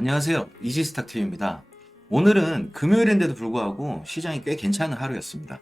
안녕하세요. 이지스탁TV입니다. 오늘은 금요일인데도 불구하고 시장이 꽤 괜찮은 하루였습니다.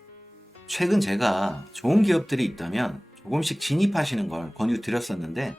최근 제가 좋은 기업들이 있다면 조금씩 진입하시는 걸 권유드렸었는데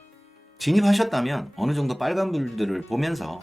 진입하셨다면 어느 정도 빨간불들을 보면서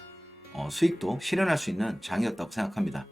어, 수익도 실현할 수 있는 장이었다고 생각합니다.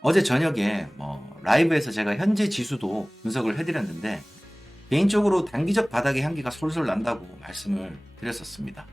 어제 저녁에 뭐 라이브에서 제가 현재 지수도 분석을 해드렸는데 개인적으로 단기적 바닥의 향기가 솔솔 난다고 말씀을 드렸었습니다.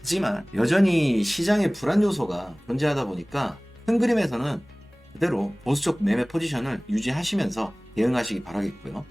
하지만 여전히 시장의 불안 요소가 존재하다 보니까 큰 그림에서는 그대로 보수적 매매 포지션을 유지하시면서 대응하시기 바라겠고요.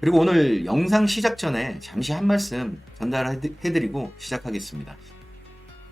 그리고 오늘 영상 시작 전에 잠시 한 말씀 전달해드리고 시작하겠습니다.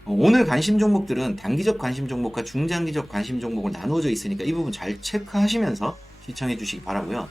어, 오늘 관심 종목들은 단기적 관심 종목과 중장기적 관심 종목으로 나누어져 있으니까 이 부분 잘 체크하시면서 시청해 주시기 바라고요.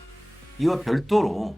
이와 별도로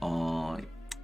어,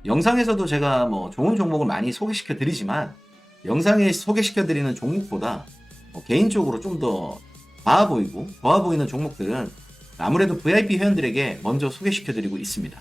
영상에서도 제가 뭐 좋은 종목을 많이 소개시켜 드리지만 영상에 소개시켜 드리는 종목보다 뭐 개인적으로 좀 더 나아 보이고 좋아 보이는 종목들은 아무래도 VIP 회원들에게 먼저 소개시켜 드리고 있습니다.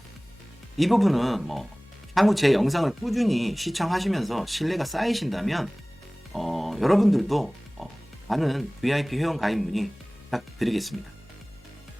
이 부분은 뭐 향후 제 영상을 꾸준히 시청하시면서 신뢰가 쌓이신다면 어, 여러분들도 어, 많은 VIP 회원 가입 문의 부탁드리겠습니다.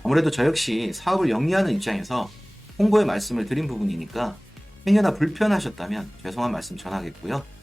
아무래도 저 역시 사업을 영위하는 입장에서 홍보의 말씀을 드린 부분이니까 행여나 불편하셨다면 죄송한 말씀 전하겠고요.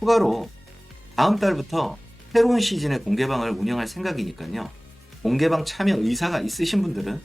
추가로 다음 달부터 새로운 시즌의 공개방을 운영할 생각이니까요. 공개방 참여 의사가 있으신 분들은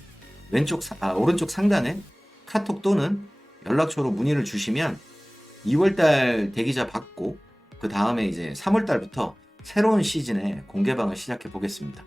왼쪽 사- 아, 오른쪽 상단에 카톡 또는 연락처로 문의를 주시면 2월달 대기자 받고 그 다음에 이제 3월달부터 새로운 시즌의 공개방을 시작해 보겠습니다.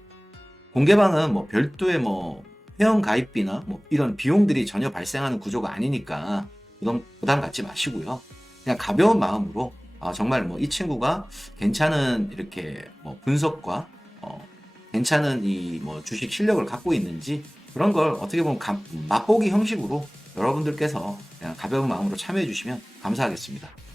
공개방은 뭐 별도의 뭐 회원 가입비나 뭐 이런 비용들이 전혀 발생하는 구조가 아니니까 부담, 부담 갖지 마시고요. 그냥 가벼운 마음으로 아, 정말 뭐 이 친구가 괜찮은 이렇게 뭐 분석과 어, 괜찮은 이 뭐 주식 실력을 갖고 있는지 그런 걸 어떻게 보면 감- 맛보기 형식으로 여러분들께서 그냥 가벼운 마음으로 참여해 주시면 감사하겠습니다.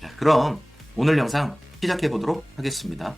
자, 그럼 오늘 영상 시작해 보도록 하겠습니다.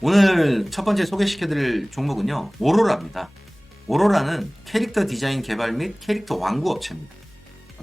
오늘 첫 번째 소개시켜 드릴 종목은요, 오로라입니다. 오로라는 캐릭터 디자인 개발 및 캐릭터 완구 업체입니다.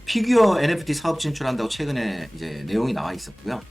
피규어 NFT 사업 진출한다고 최근에 이제 내용이 나와 있었고요.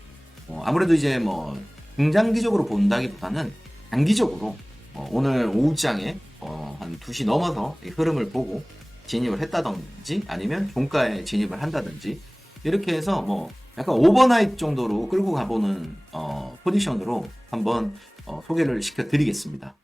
어, 아무래도 이제 뭐 중장기적으로 본다기보다는 단기적으로 어, 오늘 오후장에 어, 한 2시 넘어서 이 흐름을 보고 진입을 했다든지 아니면 종가에 진입을 한다든지 이렇게 해서 뭐 약간 오버나이트 정도로 끌고 가보는 어, 포지션으로 한번 어, 소개를 시켜드리겠습니다.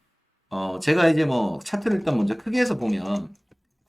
어, 제가 이제 뭐 차트를 일단 먼저 크게 해서 보면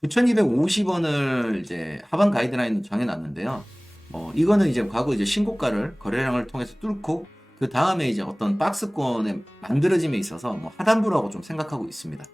9,250원을 이제 하반 가이드라인으로 정해놨는데요. 어, 이거는 이제 과거 이제 신고가를 거래량을 통해서 뚫고 그 다음에 이제 어떤 박스권의 만들어짐에 있어서 뭐 하단부라고 좀 생각하고 있습니다.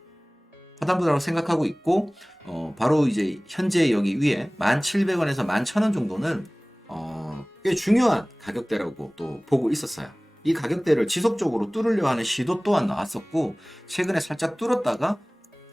하단부라고 생각하고 있고 어, 바로 이제 현재 여기 위에 1,700원에서 11,000원 정도는 어, 꽤 중요한 가격대라고 또 보고 있었어요. 이 가격대를 지속적으로 뚫으려 하는 시도 또한 나왔었고 최근에 살짝 뚫었다가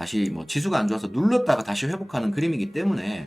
다시 뭐 지수가 안 좋아서 눌렀다가 다시 회복하는 그림이기 때문에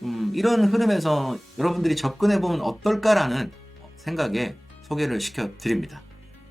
음, 이런 흐름에서 여러분들이 접근해 보면 어떨까라는 생각에 소개를 시켜 드립니다.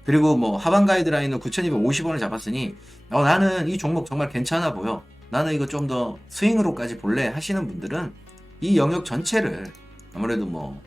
그리고 뭐 하반 가이드라인은 9,250원을 잡았으니 어, 나는 이 종목 정말 괜찮아 보여. 나는 이거 좀 더 스윙으로까지 볼래 하시는 분들은 이 영역 전체를 아무래도 뭐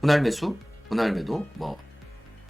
분할 매수, 분할 매도, 뭐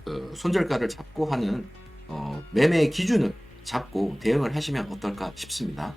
그 손절가를 잡고 하는 어, 매매의 기준을 잡고 대응을 하시면 어떨까 싶습니다.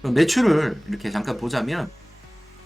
그럼 매출을 이렇게 잠깐 보자면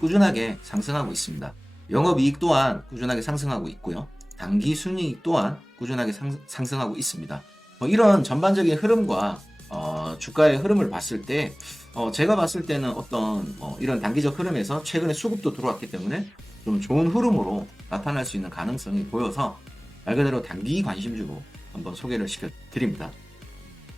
꾸준하게 상승하고 있습니다. 영업이익 또한 꾸준하게 상승하고 있고요. 단기 순이익 또한 꾸준하게 상, 상승 하고 있습니다. 뭐 이런 전반적인 흐름과 어, 주가의 흐름을 봤을 때 어, 제가 봤을 때는 어떤 어, 이런 단기적 흐름에서 최근에 수급도 들어왔기 때문에 좀 좋은 흐름으로 나타날 수 있는 가능성이 보여서 말 그대로 단기 관심주로 한번 소개를 시켜드립니다.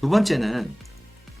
두 번째는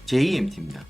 JMT입니다.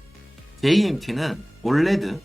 JMT는 올레드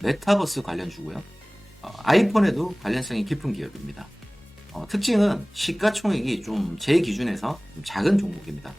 메타버스 관련주고요. 어, 아이폰에도 관련성이 깊은 기업입니다. 어, 특징은 시가총액이 좀 제 기준에서 좀 작은 종목입니다.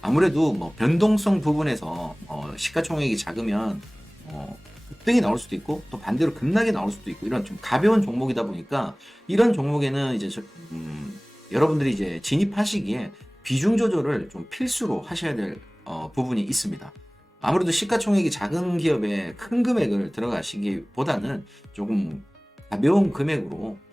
아무래도 뭐 변동성 부분에서 어, 시가총액이 작으면 어, 급등이 나올 수도 있고 또 반대로 급락이 나올 수도 있고 이런 좀 가벼운 종목이다 보니까 이런 종목에는 이제 저- 음, 여러분들이 이제 진입하시기에 비중 조절을 좀 필수로 하셔야 될 어, 부분이 있습니다. 아무래도 시가총액이 작은 기업에 큰 금액을 들어가시기보다는 조금 가벼운 금액으로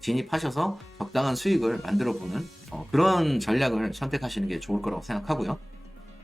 진입하셔서 적당한 수익을 만들어 보는 어, 그런 전략을 선택하시는 게 좋을 거라고 생각하고요.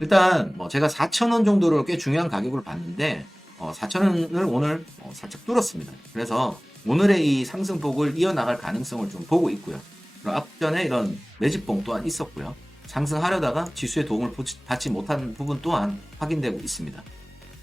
일단 뭐 제가 4,000원 정도로 꽤 중요한 가격을 봤는데 어, 4,000원을 오늘 어, 살짝 뚫었습니다. 그래서 오늘의 이 상승폭을 이어나갈 가능성을 좀 보고 있고요. 앞전에 이런 매집봉 또한 있었고요. 상승하려다가 지수의 도움을 받지 못한 부분 또한 확인되고 있습니다.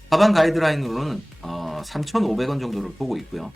하반 가이드라인으로는 어, 3,500원 정도를 보고 있고요.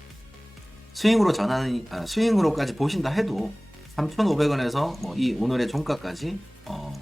스윙으로 전하는 아, 스윙으로까지 보신다 해도 3,500원에서 뭐 이 오늘의 종가까지 어,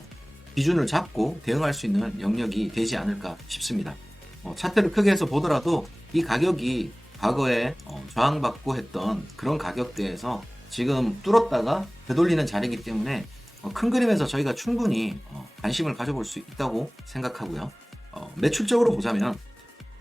기준을 잡고 대응할 수 있는 영역이 되지 않을까 싶습니다. 어, 차트를 크게 해서 보더라도 이 가격이 과거에 어, 저항받고 했던 그런 가격대에서 지금 뚫었다가 되돌리는 자리이기 때문에 어, 큰 그림에서 저희가 충분히 어, 관심을 가져볼 수 있다고 생각하고요. 어, 매출적으로 보자면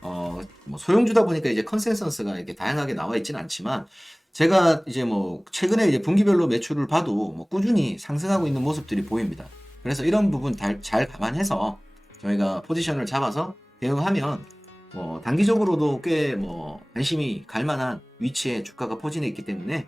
어, 뭐 소형주다 보니까 이제 컨센서스가 이렇게 다양하게 나와 있지는 않지만 제가 이제 뭐 최근에 이제 분기별로 매출을 봐도 뭐 꾸준히 상승하고 있는 모습들이 보입니다. 그래서 이런 부분 잘, 잘 감안해서 저희가 포지션을 잡아서 대응하면 뭐 단기적으로도 꽤 뭐 관심이 갈 만한 위치에 주가가 포진해 있기 때문에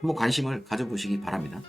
한번 관심을 가져보시기 바랍니다.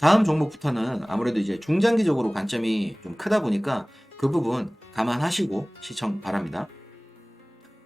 다음 종목부터는 아무래도 이제 중장기적으로 관점이 좀 크다 보니까 그 부분 감안하시고 시청 바랍니다.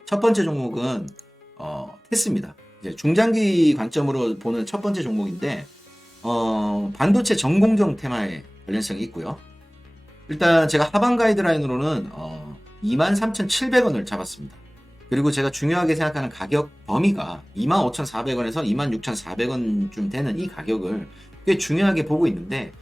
첫 번째 종목은 어, 테스입니다. 이제 중장기 관점으로 보는 첫 번째 종목인데 어, 반도체 전공정 테마에 관련성이 있고요. 일단 제가 하반 가이드라인으로는 어, 23,700원을 잡았습니다. 그리고 제가 중요하게 생각하는 가격 범위가 25,400원에서 26,400원쯤 되는 이 가격을 꽤 중요하게 보고 있는데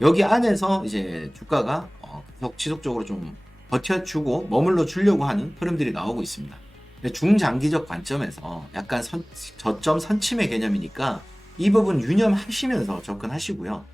여기 안에서 이제 주가가 어, 계속 지속적으로 좀 버텨주고 머물러 주려고 하는 흐름들이 나오고 있습니다. 중장기적 관점에서 약간 선- 저점 선침의 개념이니까 이 부분 유념하시면서 접근하시고요.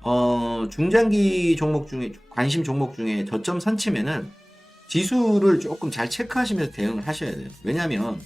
어, 중장기 종목 중에 관심 종목 중에 저점 선침에는 지수를 조금 잘 체크하시면서 대응을 하셔야 돼요. 왜냐하면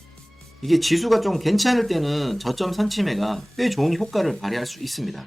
이게 지수가 좀 괜찮을 때는 저점 선침해가 꽤 좋은 효과를 발휘할 수 있습니다.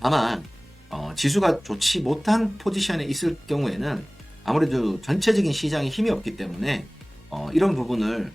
다만 어, 지수가 좋지 못한 포지션에 있을 경우에는 아무래도 전체적인 시장에 힘이 없기 때문에 어, 이런 부분을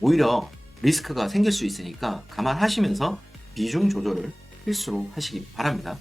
오히려 리스크가 생길 수 있으니까 감안하시면서 비중 조절을 필수로 하시기 바랍니다.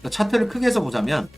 그러니까 차트를 크게 해서 보자면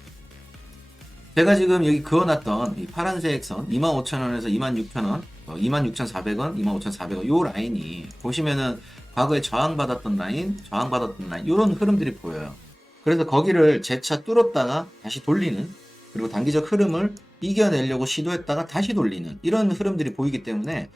제가 지금 여기 그어놨던 이 파란색 선 25,000원에서 26,000원, 어, 26,400원, 25,400원 요 라인이 보시면은 과거에 저항받았던 라인, 저항받았던 라인 이런 흐름들이 보여요. 그래서 거기를 재차 뚫었다가 다시 돌리는 그리고 단기적 흐름을 이겨내려고 시도했다가 다시 돌리는 이런 흐름들이 보이기 때문에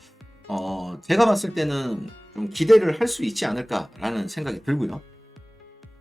어, 제가 봤을 때는 좀 기대를 할 수 있지 않을까라는 생각이 들고요.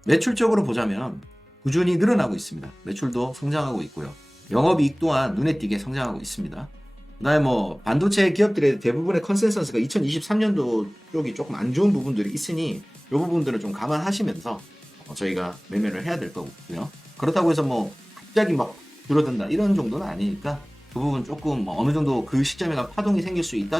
매출적으로 보자면 꾸준히 늘어나고 있습니다. 매출도 성장하고 있고요. 영업이익 또한 눈에 띄게 성장하고 있습니다. 그다음에 뭐 반도체 기업들의 대부분의 컨센서스가 2023년도 쪽이 조금 안 좋은 부분들이 있으니 이 부분들을 좀 감안하시면서 어, 저희가 매매를 해야 될 거고요. 그렇다고 해서 뭐 갑자기 막 줄어든다 이런 정도는 아니니까 그 부분 조금 뭐 어느 정도 그 시점에 가 파동이 생길 수 있다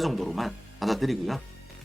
정도로만 받아들이고요.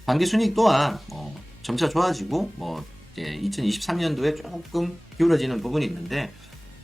단기 순이익 또한 뭐 점차 좋아지고 뭐 이제 2023년도에 조금 기울어지는 부분이 있는데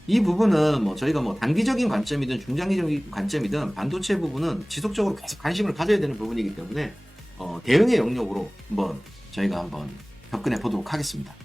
이 부분은 뭐 저희가 뭐 단기적인 관점이든 중장기적인 관점이든 반도체 부분은 지속적으로 계속 관심을 가져야 되는 부분이기 때문에 어, 대응의 영역으로 한번 저희가 한번 접근해 보도록 하겠습니다.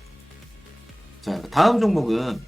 자 다음 종목은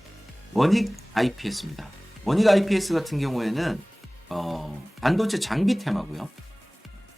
원익 IPS입니다. 원익 IPS 같은 경우에는 어, 반도체 장비 테마고요.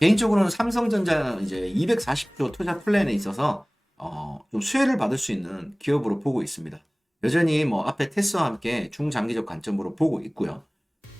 개인적으로는 삼성전자 이제 240조 투자 플랜에 있어서 어, 좀 수혜를 받을 수 있는 기업으로 보고 있습니다. 여전히 뭐 앞에 테스와 함께 중장기적 관점으로 보고 있고요.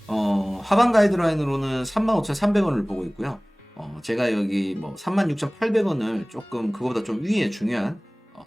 어, 하반 가이드라인으로는 35,300원을 보고 있고요. 어, 제가 여기 뭐 36,800원을 조금 그거보다 좀 위에 중요한 어,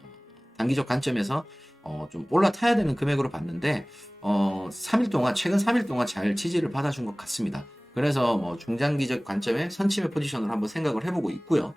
단기적 관점에서 어, 좀 올라타야 되는 금액으로 봤는데 어, 3일 동안 최근 3일 동안 잘 지지를 받아준 것 같습니다. 그래서 뭐 중장기적 관점의 선침의 포지션을 한번 생각을 해보고 있고요.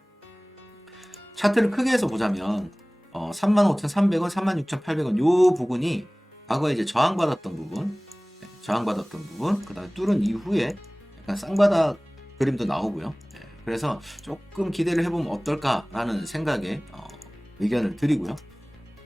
차트를 크게 해서 보자면 어, 35,300원, 36,800원 요 부분이 과거에 이제 저항받았던 부분, 네, 저항받았던 부분, 그 다음에 뚫은 이후에 약간 쌍바닥 그림도 나오고요. 네, 그래서 조금 기대를 해보면 어떨까라는 생각에 어, 의견을 드리고요.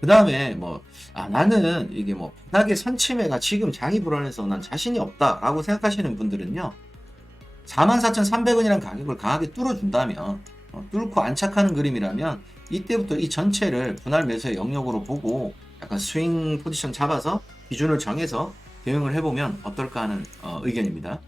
그 다음에 뭐, 아, 나는 이게 뭐, 바닥의 선침해가 지금 장이 불안해서 난 자신이 없다라고 생각하시는 분들은요, 44,300원이라는 가격을 강하게 뚫어준다면, 어, 뚫고 안착하는 그림이라면, 이때부터 이 전체를 분할 매수의 영역으로 보고, 약간 스윙 포지션 잡아서 기준을 정해서 대응을 해보면 어떨까 하는 어, 의견입니다.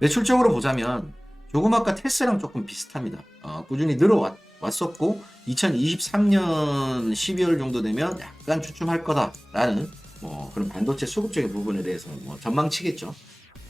매출적으로 보자면 조금 아까 테스랑 조금 비슷합니다. 어, 꾸준히 늘어왔었고 2023년 12월 정도 되면 약간 주춤할 거다라는 뭐 그런 반도체 수급적인 부분에 대해서 뭐 전망치겠죠.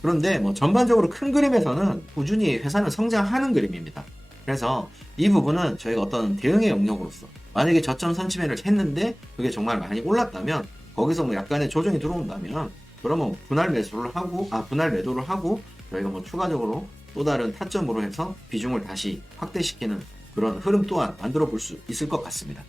그런데 뭐 전반적으로 큰 그림에서는 꾸준히 회사는 성장하는 그림입니다. 그래서 이 부분은 저희가 어떤 대응의 영역으로서 만약에 저점 선침해를 했는데 그게 정말 많이 올랐다면 거기서 뭐 약간의 조정이 들어온다면 그러면 분할 매수를 하고 아 분할 매도를 하고 저희가 뭐 추가적으로 또 다른 타점으로 해서 비중을 다시 확대시키는 그런 흐름 또한 만들어 볼 수 있을 것 같습니다.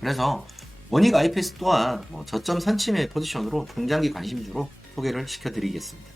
그래서 원익 IPS 또한 뭐 저점 선침의 포지션으로 중장기 관심주로 소개를 시켜드리겠습니다.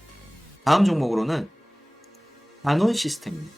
다음 종목으로는 단원 시스템입니다.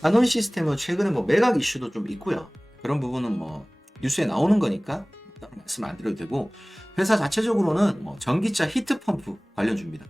단원 시스템은 최근에 뭐 매각 이슈도 좀 있고요. 그런 부분은 뭐 뉴스에 나오는 거니까 따로 말씀 안 드려도 되고 회사 자체적으로는 뭐 전기차 히트펌프 관련주입니다.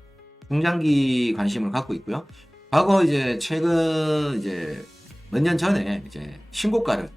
중장기 관심을 갖고 있고요. 과거 이제 최근 이제 몇 년 전에 이제 신고가를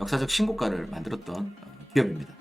역사적 신고가를 만들었던 어, 기업입니다.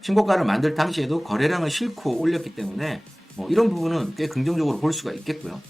신고가를 만들 당시에도 거래량을 싣고 올렸기 때문에 뭐 이런 부분은 꽤 긍정적으로 볼 수가 있겠고요.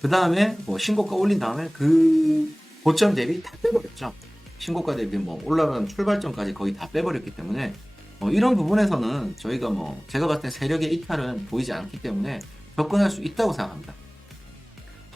그 다음에 뭐 신고가 올린 다음에 그 고점 대비 다 빼버렸죠. 신고가 대비 뭐 올라간 출발점까지 거의 다 빼버렸기 때문에 뭐 이런 부분에서는 저희가 뭐 제가 봤을 때 세력의 이탈은 보이지 않기 때문에 접근할 수 있다고 생각합니다.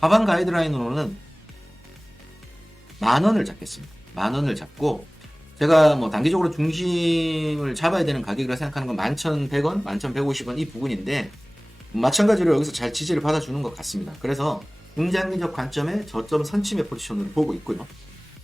하반 가이드라인으로는 만 원을 잡겠습니다. 만 원을 잡고 제가 뭐 단기적으로 중심을 잡아야 되는 가격이라 생각하는 건 11,100원, 11,150원 이 부분인데 마찬가지로 여기서 잘 지지를 받아주는 것 같습니다. 그래서 중장기적 관점의 저점 선침의 포지션을 보고 있고요.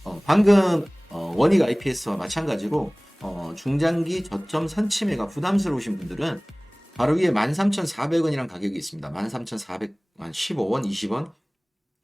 어, 방금 어, 원익 IPS와 마찬가지로 어, 중장기 저점 선침해가 부담스러우신 분들은 바로 위에 13,400원이라는 가격이 있습니다. 13,400, 한 15원, 20원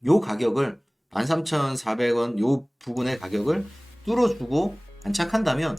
요 가격을 13,400원 요 부분의 가격을 뚫어주고 안착한다면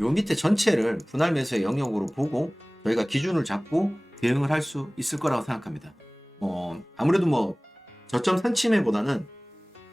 요 밑에 전체를 분할 매수의 영역으로 보고 저희가 기준을 잡고 대응을 할 수 있을 거라고 생각합니다. 어, 아무래도 뭐 저점 선침해보다는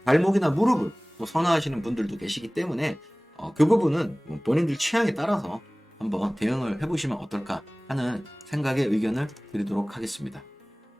발목이나 무릎을 또 선호하시는 분들도 계시기 때문에 어, 그 부분은 뭐 본인들 취향에 따라서 한번 대응을 해보시면 어떨까 하는 생각의 의견을 드리도록 하겠습니다.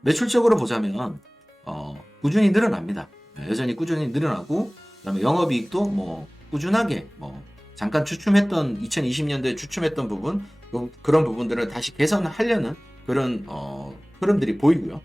매출적으로 보자면 어, 꾸준히 늘어납니다. 네, 여전히 꾸준히 늘어나고 그다음에 영업이익도 뭐 꾸준하게 뭐 잠깐 추춤했던 2020년도에 추춤했던 부분 그- 그런 부분들을 다시 개선하려는 그런 어, 흐름들이 보이고요.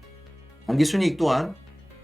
단기 순이익 또한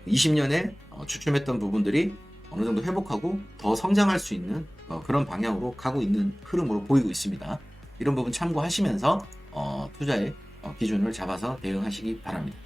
20년에 어, 추춤했던 부분들이 어느 정도 회복하고 더 성장할 수 있는 어, 그런 방향으로 가고 있는 흐름으로 보이고 있습니다. 이런 부분 참고하시면서 어, 투자의 어, 기준을 잡아서 대응하시기 바랍니다.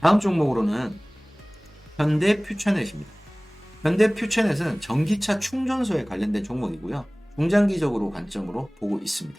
다음 종목으로는 현대 퓨처넷입니다. 현대 퓨처넷은 전기차 충전소에 관련된 종목이고요. 중장기적으로 관점으로 보고 있습니다.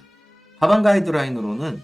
하반 가이드라인으로는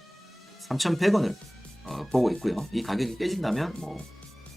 3,100원을 어, 보고 있고요. 이 가격이 깨진다면 뭐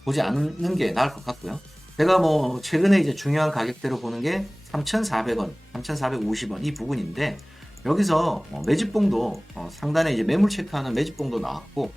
보지 않는 게 나을 것 같고요. 제가 뭐 최근에 이제 중요한 가격대로 보는 게 3,400원, 3,450원 이 부분인데 여기서 어, 매집봉도 어, 상단에 이제 매물 체크하는 매집봉도 나왔고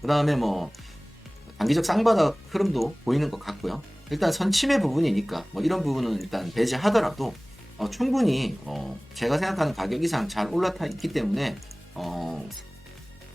그 다음에 뭐 단기적 쌍바닥 흐름도 보이는 것 같고요. 일단 선침의 부분이니까 뭐 이런 부분은 일단 배제하더라도 어, 충분히 어, 제가 생각하는 가격 이상 잘 올라타 있기 때문에 어,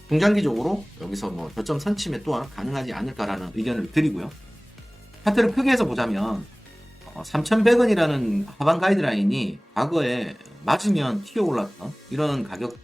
중장기적으로 여기서 뭐 저점 선침에 또한 가능하지 않을까라는 의견을 드리고요. 차트를 크게 해서 보자면 어, 3,100원이라는 하반 가이드라인이 과거에 맞으면 튀어 올랐던 이런 가격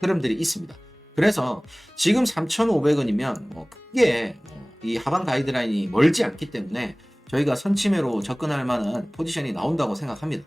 흐름들이 있습니다. 그래서 지금 3,500원이면 뭐 크게 뭐이 하반 가이드라인이 멀지 않기 때문에 저희가 선침해로 접근할 만한 포지션이 나온다고 생각합니다.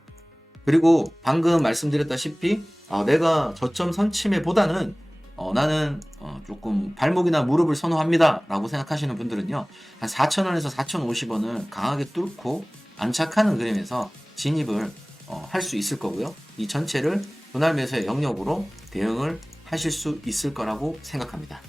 그리고 방금 말씀드렸다시피 아, 내가 저점 선침해보다는 어, 나는 어, 조금 발목이나 무릎을 선호합니다 라고 생각하시는 분들은요 한 4,000원에서 4,050원을 강하게 뚫고 안착하는 그림에서 진입을 어, 할 수 있을 거고요. 이 전체를 분할 매수의 영역으로 대응을 하실 수 있을 거라고 생각합니다.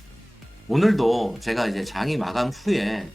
오늘도 제가 이제 장이 마감 후에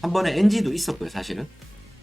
한 번에 NG도 있었고요 사실은.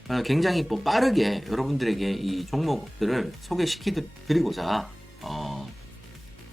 어, 굉장히 뭐 빠르게 여러분들에게 이 종목들을 소개시켜 드리고자 어,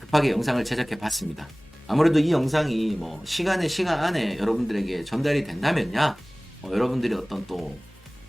급하게 영상을 제작해 봤습니다. 아무래도 이 영상이 뭐 시간의 시간 안에 여러분들에게 전달이 된다면야 어, 여러분들이 어떤 또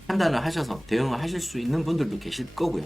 판단을 하셔서 대응을 하실 수 있는 분들도 계실 거고요.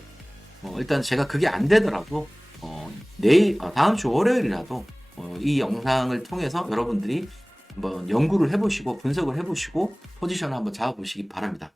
어, 일단 제가 그게 안 되더라도 어, 내일 어, 다음 주 월요일이라도 어, 이 영상을 통해서 여러분들이 한번 연구를 해보시고 분석을 해보시고 포지션을 한번 잡아보시기 바랍니다.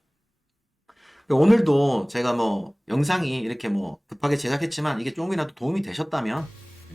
오늘도 제가 뭐 영상이 이렇게 뭐 급하게 제작했지만 이게 조금이라도 도움이 되셨다면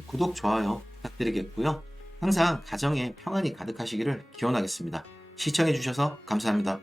구독, 좋아요 부탁드리겠고요. 항상 가정에 평안이 가득하시기를 기원하겠습니다. 시청해주셔서 감사합니다.